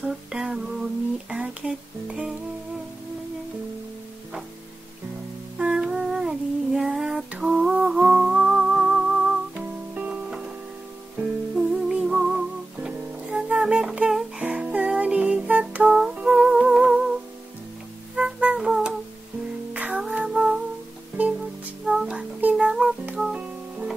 空を見上げて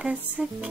助け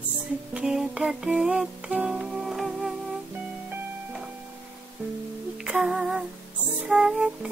助けられて生かされて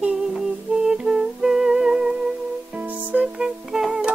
いるすべての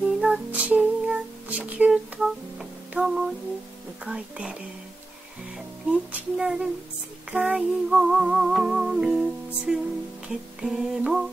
命が地球と共に動いてる。未知なる世界を見つけけても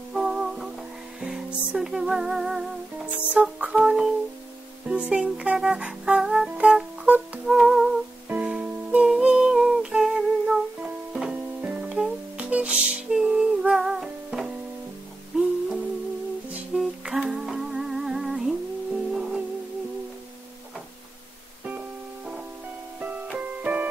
それはそこに以前からあった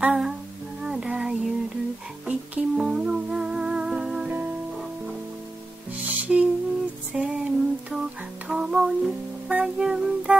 あらゆる生き物が自然と共に歩んだ。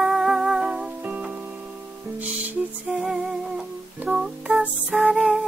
自然と出され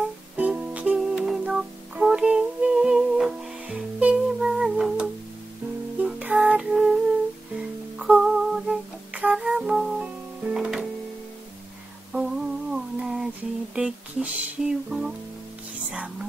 歴史を刻む。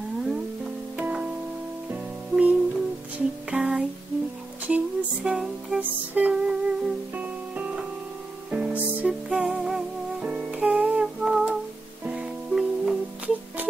短い人生です。すべてを見聞き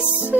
す。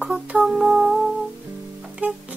こともでき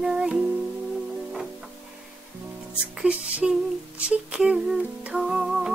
ない。美しい地球と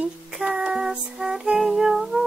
生かされよう。